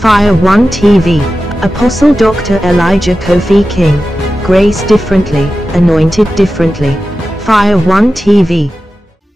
Fire One TV. Apostle Dr. Elijah Kofi King. Grace differently, anointed differently. Fire One TV.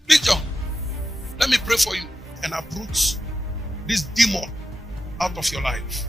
Big John, let me pray for you and uproot this demon out of your life.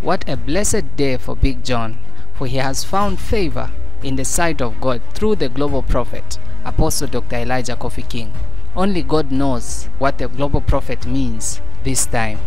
What a blessed day for Big John, for he has found favor in the sight of God through the global prophet, Apostle Dr. Elijah Kofi King. Only God knows what the global prophet means this time.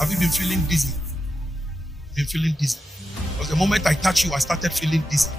Have you been feeling dizzy? Been feeling dizzy? Because the moment I touch you, I started feeling dizzy.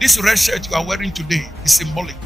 This red shirt you are wearing today is symbolic.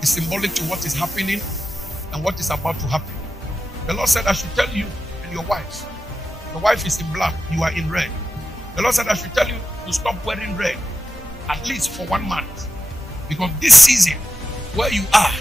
It's symbolic to what is happening and what is about to happen. The Lord said, I should tell you and your wife. Your wife is in black, you are in red. The Lord said, I should tell you to stop wearing red, at least for one month. Because this season, where you are,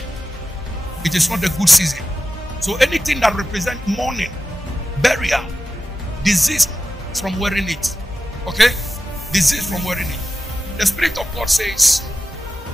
it is not a good season. So anything that represents mourning, burial, disease from wearing it. Okay? Disease from wearing it. The Spirit of God says,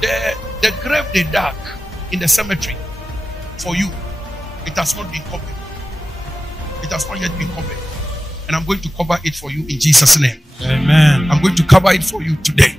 the, the grave they dug in the cemetery for you, it has not been covered. It has not yet been covered. And I'm going to cover it for you in Jesus' name. Amen. I'm going to cover it for you today.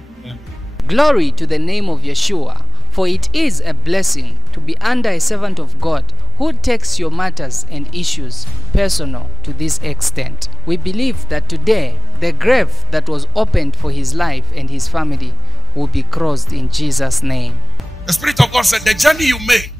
Glory to the name of Yeshua, for it is a blessing to be under a servant of God who takes your matters and issues personal to this extent. We believe that today the grave that was opened for his life and his family will be crossed in Jesus' name. The Spirit of God said, The journey you made,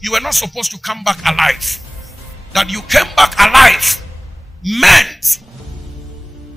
you were not supposed to come back alive. That you came back alive meant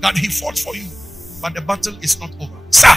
that He fought for you, but the battle is not over. Sir,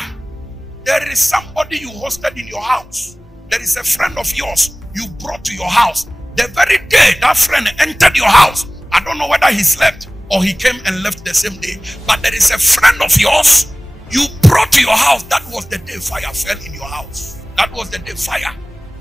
there is somebody you hosted in your house. There is a friend of yours you brought to your house. The very day that friend entered your house, I don't know whether he slept or he came and left the same day, but there is a friend of yours you brought to your house. That was the day fire fell in your house. That was the day fire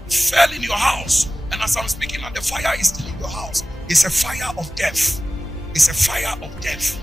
fell in your house. And as I'm speaking, and the fire is still in your house. It's a fire of death. It's a fire of death.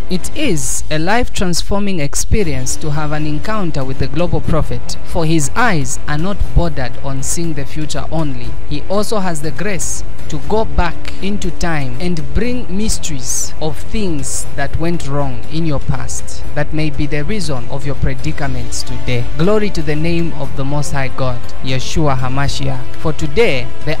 It is a life transforming experience to have an encounter with the global prophet, for his eyes are not bordered on seeing the future only. He also has the grace to go back into time and bring mysteries of things that went wrong in your past that may be the reason of your predicaments today. Glory to the name of the Most High God, Yeshua HaMashiach. For today, the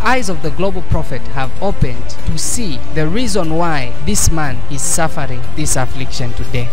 eyes of the global prophet have opened to see the reason why this man is suffering this affliction today.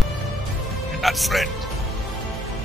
And that friend,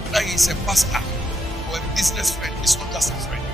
whether he's a pastor or a business friend, is not just a friend.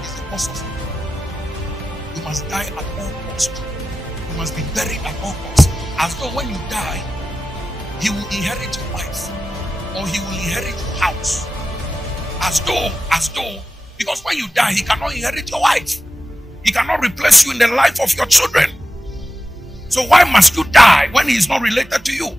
He's the boss of must die at all costs. You must be buried at all costs. As though when you die, he will inherit your wife or he will inherit your house. As though, as though, because when you die, he cannot inherit your wife. He cannot replace you in the life of your children. So why must you die when he is not related to you?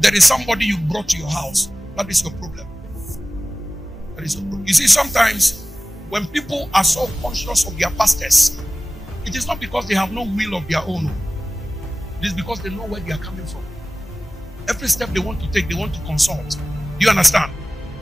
There is somebody you brought to your house. That is your problem. That is your problem. You see, sometimes when people are so conscious of their pastors, it is not because they have no will of their own. It is because they know where they are coming from. Every step they want to take, they want to consult. Do you understand?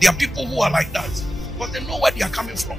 There are people who are like that. But they know where they are coming from.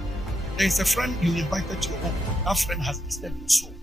There is a friend you invited to your home. That friend has disturbed your soul.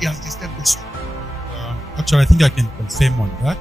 He has disturbed your soul. Uh, actually, I think I can confirm on that.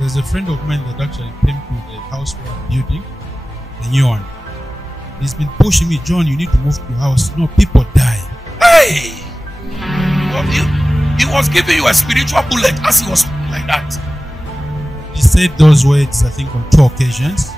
There's a friend of mine that actually came to the house we are building, the new one. He's been pushing me, John, you need to move to your house. No, people die. Hey! He, he was giving you a spiritual bullet as he was like that. He said those words, I think, on two occasions.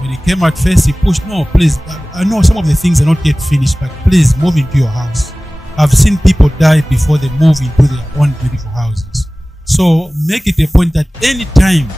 When he came at first, he pushed, no, please, I I know some of the things are not yet finished, but please move into your house. I've seen people die before they move into their own beautiful houses. So make it a point that any time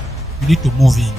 you need to move in.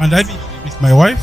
And I've been with my wife,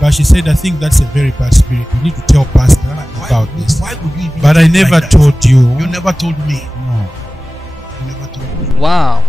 but she said, I think that's a very bad spirit. You need to tell Pastor Why, about this. why would you even But I never like told you. You never told me. No. You never told me. Wow.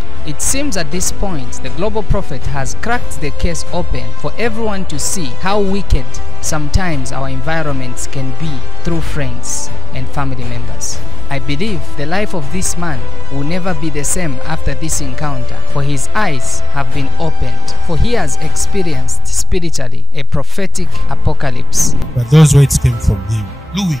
It seems at this point the global prophet has cracked the case open for everyone to see how wicked sometimes our environments can be through friends and family members. I believe the life of this man will never be the same after this encounter, for his eyes have been opened, for he has experienced spiritually a prophetic apocalypse. But those words came from him. Louis,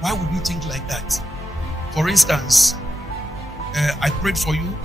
Why would you think like that? For instance, uh, I prayed for you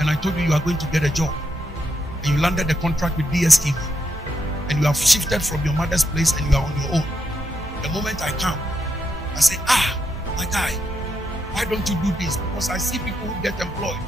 and I told you you are going to get a job and you landed a contract with DSTV and you have shifted from your mother's place and you are on your own. The moment I come, I say, Ah, my guy, why don't you do this? Because I see people who get employed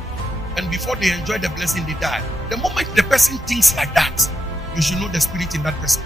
and before they enjoy the blessing, they die. The moment the person thinks like that, you should know the spirit in that person.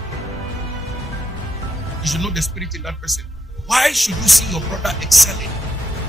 You should know the spirit in that person. Why should you see your brother excelling?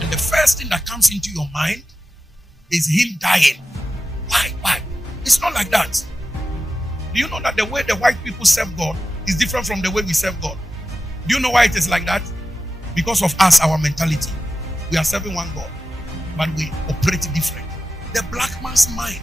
And the first thing that comes into your mind is him dying. Why? Why? It's not like that. Do you know that the way the white people serve God is different from the way we serve God? Do you know why it is like that? Because of us, our mentality. We are serving one God, but we operate different. The black man's mind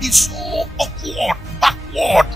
is so awkward, backward.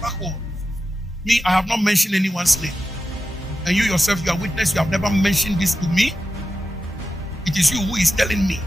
Backward. Me, I have not mentioned anyone's name. And you yourself, you are witness, you have never mentioned this to me. It is you who is telling me.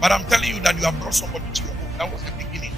But I'm telling you that you have brought somebody to your home. That was the beginning.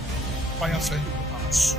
Fire fell in your house.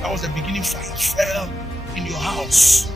That was the beginning. Fire fell in your house.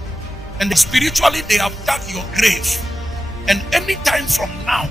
And spiritually, they have dug your grave. And any time from now,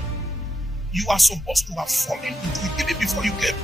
you are supposed to have fallen into it. Even before you came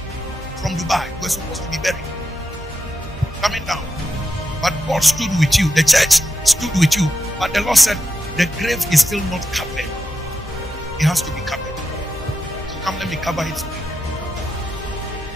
from Dubai, you were supposed to be buried. Coming down. But God stood with you. The church stood with you. But the Lord said, the grave is still not covered. It has to be covered. So come, let me cover it.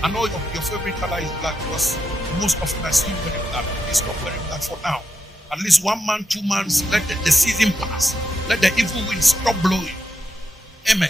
I know your, your favorite color is black because most of us you wearing black. Please stop wearing black for now. At least one month, two months, let the, the season pass. Let the evil wind stop blowing. Amen.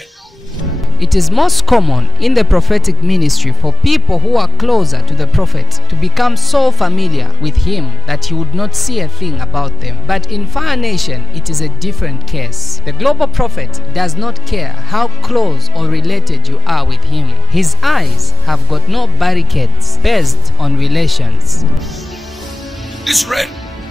It is most common in the prophetic ministry for people who are closer to the prophet to become so familiar with him that he would not see a thing about them. But in Fire Nation, it is a different case. The global prophet does not care how close or related you are with him. His eyes have got no barricades based on relations. This red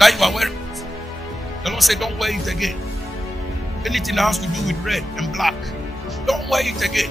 that you are wearing, the Lord said, don't wear it again. Anything that has to do with red and black, don't wear it again.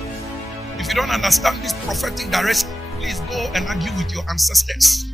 If you don't understand this prophetic direction, please go and argue with your ancestors.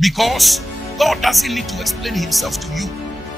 Because God doesn't need to explain himself to you.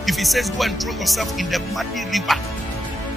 If he says, go and throw yourself in the muddy river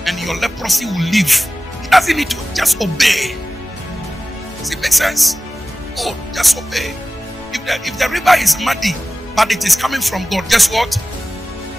and your leprosy will leave, he doesn't need to just obey. Does it make sense? Oh, just obey. If the, if the river is muddy, but it is coming from God, guess what?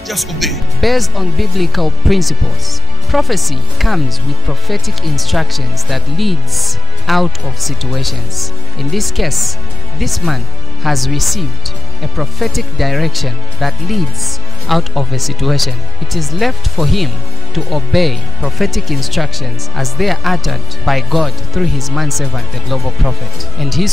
Just obey. Based on biblical principles, prophecy comes with prophetic instructions that leads out of situations. In this case, this man has received a prophetic direction that leads out of a situation. It is left for him to obey prophetic instructions as they are uttered by God through his manservant, the global prophet, and his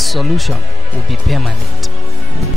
solution will be permanent.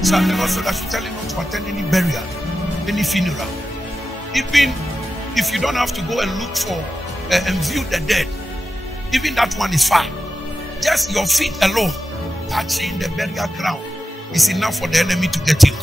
So the Lord said I tell not to attend any burial, any funeral. Even if you don't have to go and look for uh, and view the dead, even that one is fine. Just your feet alone touching the burial ground is enough for the enemy to get you.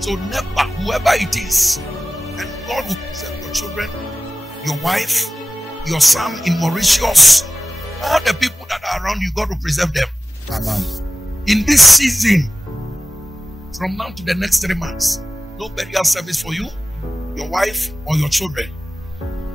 So never, whoever it is, and God will preserve your children, your wife, your son in Mauritius, all the people that are around you, God will preserve them. Amen. In this season, from now to the next three months, no burial service for you, your wife, or your children.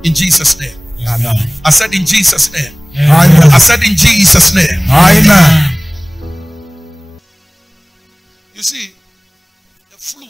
In Jesus' name. Amen. I said in Jesus' name. Amen. I said in Jesus' name. Amen. You see, the flu,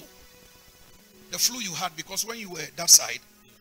the flu you had, because when you were that side,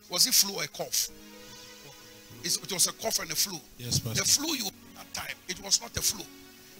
was it flu or a cough? It was a cough and a flu. Yes, Pastor. The flu you had that time, it was not a flu.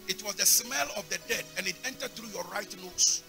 It was the smell of the dead and it entered through your right nose.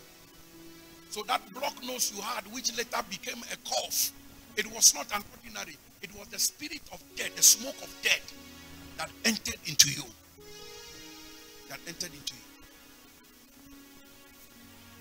So that block nose you had, which later became a cough, it was not an ordinary. It was the spirit of death, the smoke of death that entered into you. That entered into you.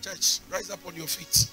Church, rise up on your feet.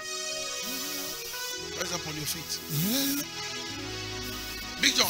Rise up on your feet. Big John,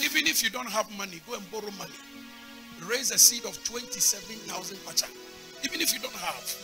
even if you don't have money, go and borrow money. Raise a seed of 27,000 kwacha. Even if you don't have,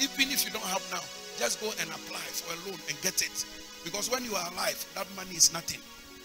even if you don't have now, just go and apply for a loan and get it. Because when you are alive, that money is nothing.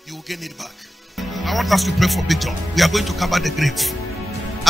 You will gain it back. I want us to pray for Big John. We are going to cover the grave.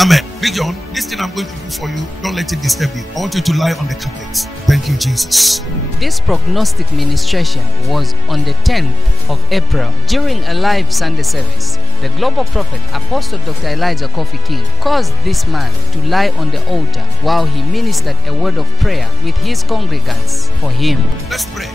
Amen. Big John, this thing I'm going to do for you, don't let it disturb you. I want you to lie on the carpet. Thank you, Jesus. This prognostic ministration was on the 10th of April during a live Sunday service. The global prophet, Apostle Dr. Elijah Kofi King, caused this man to lie on the altar while he ministered a word of prayer with his congregants for him. Let's pray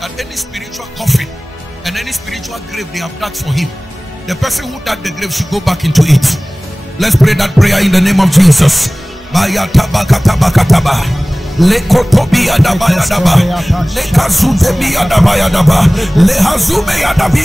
that any spiritual coffin and any spiritual grave they have dug for him, the person who dug the grave should go back into it. Let's pray that prayer in the name of Jesus. Lekotobi adabaya lehazume adabi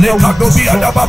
lekadobi adaba.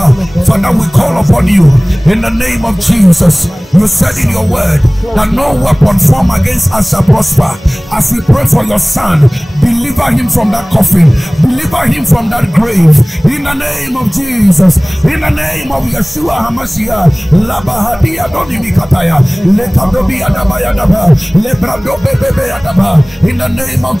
Father, we call upon you in the name of Jesus. You said in your word that no weapon formed against us shall prosper. As we pray for your son, deliver him from that coffin, deliver him from that grave. In the name of Jesus, in the name of Yeshua HaMashiach, Labahadia Donimikataya, Lekadobi Adabaya Daba, Lebrado Bebe Adaba. In the name of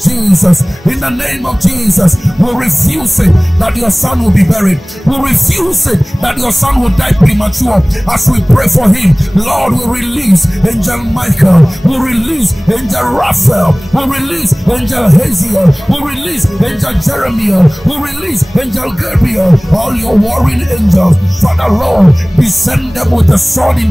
Jesus, in the name of Jesus, we refuse it that your son will be buried. We refuse it that your son will die premature. As we pray for him, Lord, we release Angel Michael, will release Angel Raphael, will release Angel Haziel, will release Angel Jeremiah, will release Angel Gabriel, all your warring angels. Father Lord, descend them with a sword in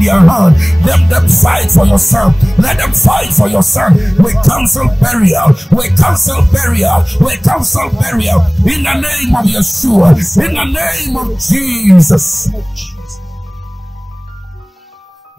their hand. Let them fight for your son. Let them fight for your son. We cancel burial. We cancel burial. We cancel burial. In the name of Yeshua. In the name of Jesus.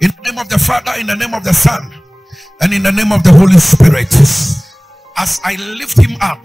In the name of the Father, in the name of the Son, and in the name of the Holy Spirit. As I lift him up,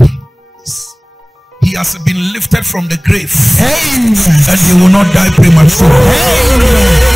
he has been lifted from the grave. And he will not die premature.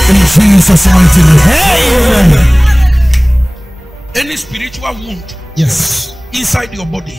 In Jesus' mighty name. Any spiritual wound Yes. inside your body,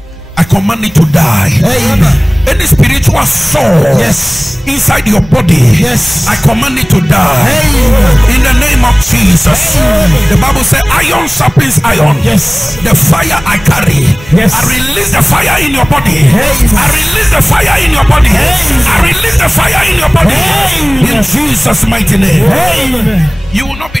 I command it to die. Amen. Any spiritual soul Yes. inside your body, Yes. I command it to die. Amen. In the name of Jesus. The Bible says, iron sharpens iron. Yes. The fire I carry. Yes. I release the fire in your body. Amen. I release the fire in your body. I release the fire in your body. Amen. In Jesus' mighty name. Amen. You will not be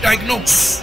diagnosed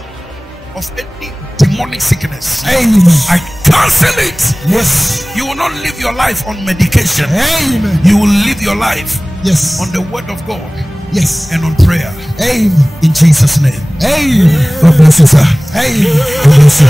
of any demonic sickness. Amen. I cancel it. Yes. You will not live your life on medication. Amen. You will live your life Yes. on the word of God Yes. and on prayer. Amen. In Jesus' name. Amen. God bless you, sir. Amen. God bless you.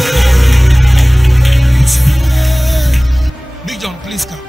Big John, please come.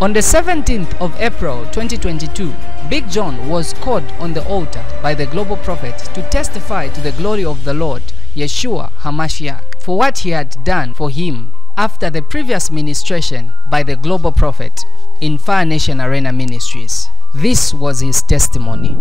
On the 17th of April 2022, Big John was called on the altar by the global prophet to testify to the glory of the Lord, Yeshua HaMashiach, for what he had done for him after the previous ministration by the global prophet in Fire Nation Arena Ministries. This was his testimony.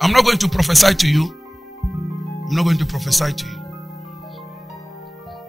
I'm not going to prophesy to you. I'm not going to prophesy to you.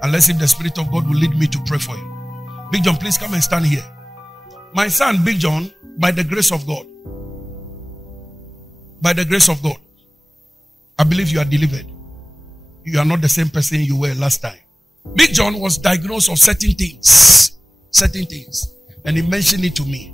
Unless if the Spirit of God will lead me to pray for you. Big John, please come and stand here. My son, Big John, by the grace of God, by the grace of God, I believe you are delivered. You are not the same person you were last time. Big John was diagnosed of certain things, certain things, and he mentioned it to me.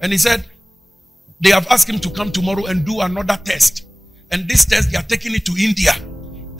And he said, they have asked him to come tomorrow and do another test. And this test, they are taking it to India.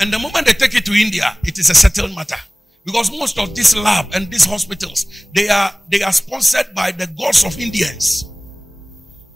And the moment they take it to India, it is a settled matter. Because most of this lab and these hospitals, they are they are sponsored by the gods of Indians.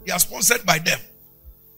They are sponsored by them.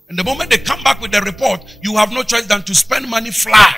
And the moment they come back with the report, you have no choice than to spend money, fly,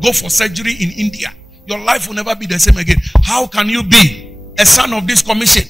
go for surgery in India. Your life will never be the same again. How can you be a son of this commission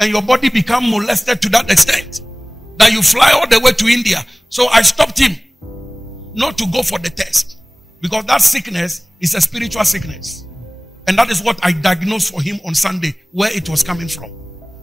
and your body become molested to that extent that you fly all the way to India? So I stopped him not to go for the test because that sickness is a spiritual sickness. And that is what I diagnosed for him on Sunday, where it was coming from.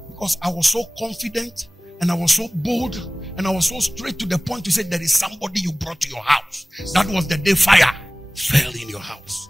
Because I was so confident and I was so bold and I was so straight to the point to say, There is somebody you brought to your house. That was the day fire fell in your house.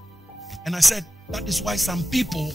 And I said, That is why some people,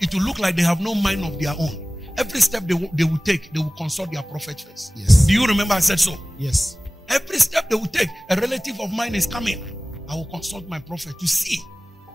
it will look like they have no mind of their own. Every step they will, they will take, they will consult their prophet first. Yes. Do you remember I said so? Yes. Every step they will take, a relative of mine is coming. I will consult my prophet to see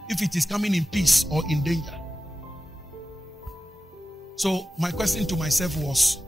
if it is coming in peace or in danger. So, my question to myself was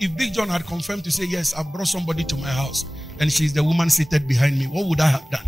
if Big John had confirmed to say, Yes, I brought somebody to my house and she's the woman seated behind me, what would I have done?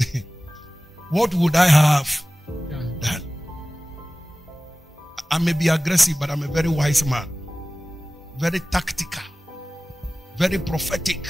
what would I have done? I may be aggressive, but I'm a very wise man, very tactical, very prophetic.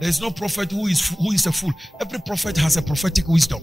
There is no prophet who is who is a fool. Every prophet has a prophetic wisdom.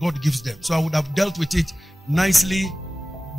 God gives them. So I would have dealt with it nicely,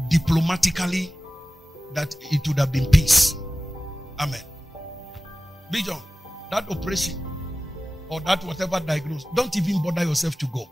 diplomatically, that it would have been peace. Amen. Big John, that operation or that whatever diagnosis, don't even bother yourself to go.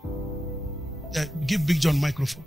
Uh, give Big John microphone.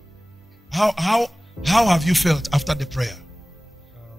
How how how have you felt after the prayer?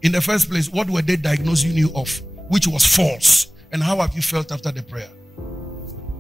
In the first place, what were they diagnosing you knew of, which was false, and how have you felt after the prayer?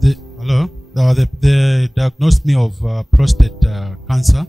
The, hello? Uh, they, they diagnosed me of uh, prostate uh, cancer,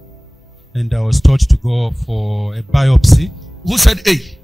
and I was told to go for a biopsy. Who said, Hey, c-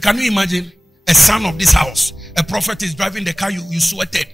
can you imagine a son of this house? A prophet is driving the car you, you sweated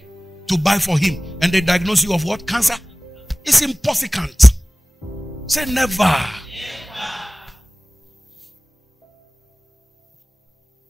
to buy for him, and they diagnose you of what? Cancer? It's impossible. Say never.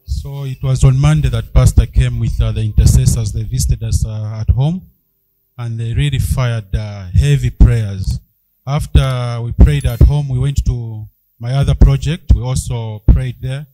So it was on Monday that Pastor came with uh, the intercessors. They visited us uh, at home, and they really fired uh, heavy prayers. After we prayed at home, we went to my other project. We also prayed there.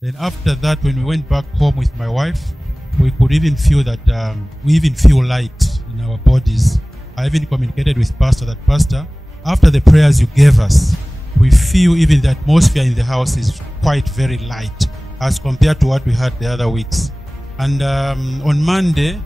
Then after that, when we went back home with my wife, we could even feel that um, we even feel light in our bodies. I even communicated with Pastor that Pastor, after the prayers you gave us, we feel even the atmosphere in the house is quite very light as compared to what we had the other weeks. And um, on Monday,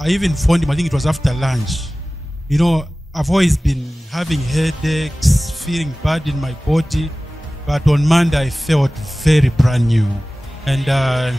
I even phoned him. I think it was after lunch. You know, I've always been having headaches, feeling bad in my body, but on Monday I felt very brand new. And uh,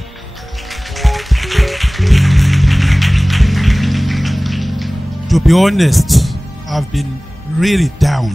to be honest, I've been really down.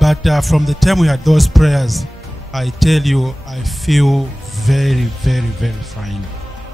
But uh, from the time we had those prayers, I tell you, I feel very, very, very fine.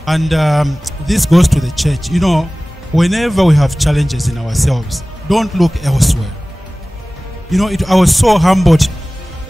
And um, this goes to the church. You know, whenever we have challenges in ourselves, don't look elsewhere. You know, it, I was so humbled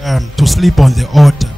um, to sleep on the altar.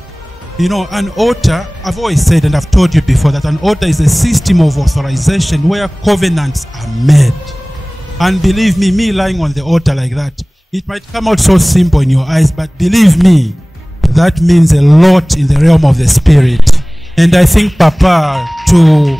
You know, an altar, I've always said, and I've told you before, that an altar is a system of authorization where covenants are made. And believe me, me lying on the altar like that, it might come out so simple in your eyes, but believe me, that means a lot in the realm of the spirit. And I think, Papa, to,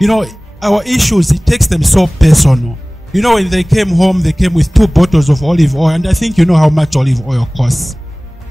you know, our issues, it takes them so personal. You know, when they came home, they came with two bottles of olive oil, and I think you know how much olive oil costs.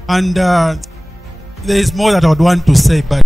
And uh, there is more that I would want to say, but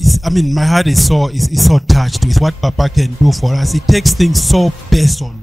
it's, I mean, my heart is so is, is so touched with what Papa can do for us. He takes things so personal.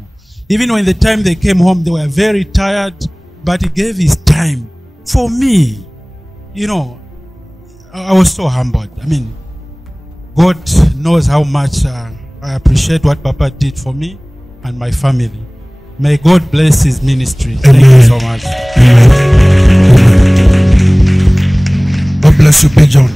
Even when the time they came home, they were very tired, but he gave his time for me. You know, I I was so humbled. I mean, God knows how much uh, I appreciate what Papa did for me and my family. May God bless his ministry. Thank you so much. God bless you, Big John.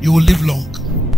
You will live long.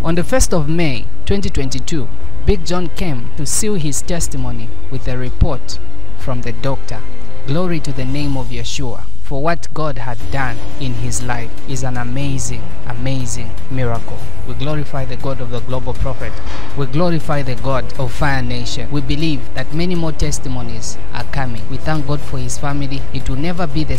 On the 1st of May 2022, Big John came to seal his testimony with a report from the doctor. Glory to the name of Yeshua, for what God had done in his life is an amazing, amazing miracle. We glorify the God of the global prophet. We glorify the God of Fire Nation. We believe that many more testimonies are coming. We thank God for his family. It will never be the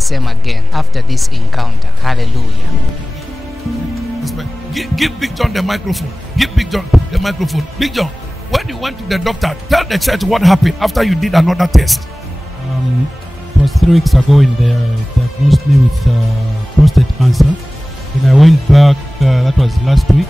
same again after this encounter. Hallelujah. Give, give Big John the microphone. Give Big John the microphone. Big John, when you went to the doctor, tell the church what happened after you did another test. Um, it was three weeks ago when they diagnosed me with uh, prostate cancer. When I went back, uh, that was last week,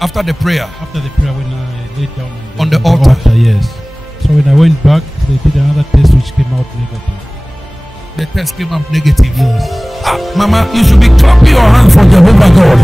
After the prayer, after the prayer when I laid down On the altar. Yes. So when I went back, they did another test which came out negative. The test came up negative. Ah, Mama, you should be clapping your hands for Jehovah God.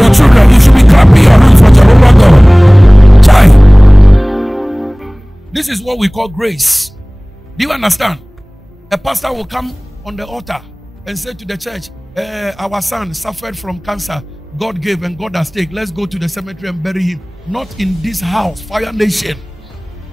Your children, you should be clapping your hands for Jehovah God. Chai. This is what we call grace. Do you understand? A pastor will come on the altar and say to the church, eh, Our son suffered from cancer. God gave and God has taken. Let's go to the cemetery and bury him. Not in this house, Fire Nation.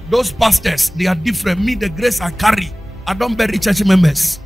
Those pastors, they are different. Me, the grace I carry, I don't bury church members.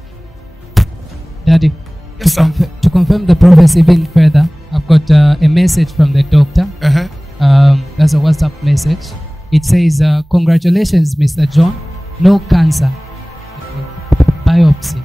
Daddy, Yes, to, sir. conf- to confirm the prophecy even further, I've got uh, a message from the doctor. Uh-huh. Um, that's a WhatsApp message. It says, uh, "Congratulations, Mr. John. No cancer. Biopsy.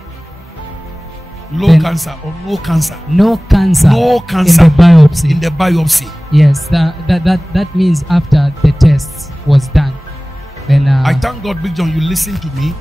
Low Then- cancer or no cancer. No cancer. No cancer in the biopsy. in the biopsy. yes, that, that that that means after the test was done, then uh, I thank God, Big John, you listened to me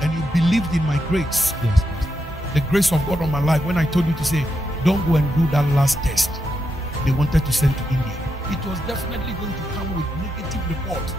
and you believed in my grace. Yes. The grace of God on my life. When I told you to say, don't go and do that last test, they wanted to send to India. It was definitely going to come with negative report.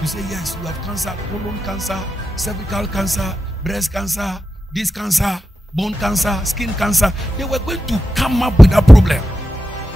You say, yes, you have cancer, colon cancer, cervical cancer, breast cancer, this cancer, bone cancer, skin cancer. They were going to come up with that problem.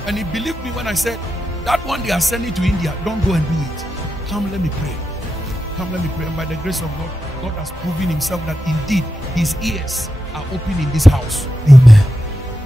And he believed me when I said, that one they are sending to India, don't go and do it. Come, let me pray. Come, let me pray. And by the grace of God, God has proven himself that indeed his ears are open in this house. Amen.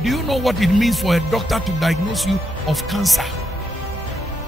Do you know what it means for a doctor to diagnose you of cancer?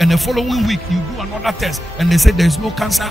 And the following week you do another test and they say there is no cancer.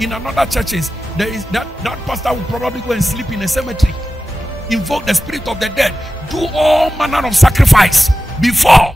In another churches, there is that that pastor will probably go and sleep in a cemetery, invoke the spirit of the dead, do all manner of sacrifice before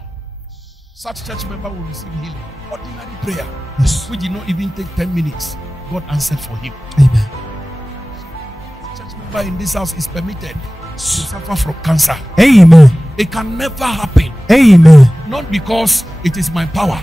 such church member will receive healing. Ordinary prayer, Yes. which did not even take 10 minutes, God answered for him. Amen. Church member in this house is permitted to suffer from cancer. Amen. It can never happen. Amen. not because it is my power,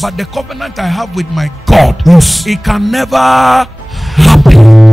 but the covenant I have with my God. Yes. It can never happen.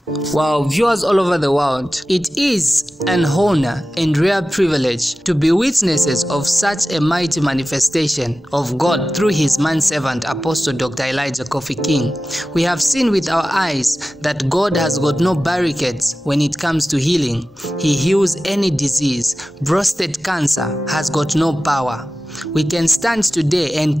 Wow, viewers all over the world, it is an honor and rare privilege to be witnesses of such a mighty manifestation of God through his manservant Apostle Dr. Elijah Kofi King. We have seen with our eyes that God has got no barricades when it comes to healing. He heals any disease. Prostate cancer has got no power. We can stand today and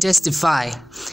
testify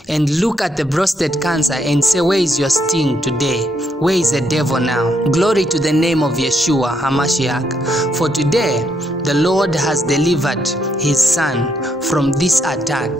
and look at the prostate cancer and say, Where is your sting today? Where is the devil now? Glory to the name of Yeshua HaMashiach. For today, the Lord has delivered his son from this attack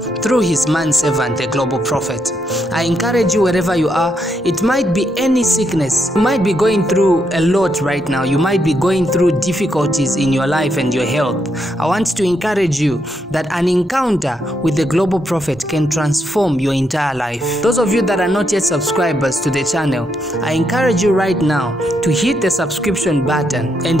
through his manservant, the global prophet. I encourage you wherever you are, it might be any sickness. You might be going through a lot right now. You might be going through difficulties in your life and your health. I want to encourage you that an encounter with the global prophet can transform your entire life. Those of you that are not yet subscribers to the channel, I encourage you right now to hit the subscription button and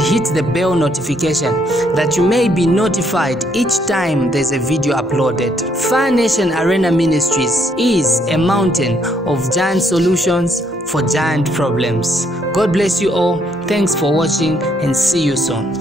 hit the bell notification that you may be notified each time there's a video uploaded. Fire Nation Arena Ministries is a mountain of giant solutions for giant problems. God bless you all. Thanks for watching and see you soon.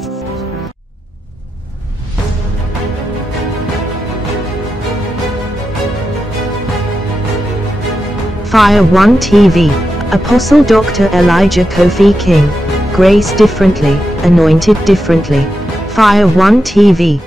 Fire One TV. Apostle Dr. Elijah Kofi King. Grace differently, anointed differently. Fire One TV.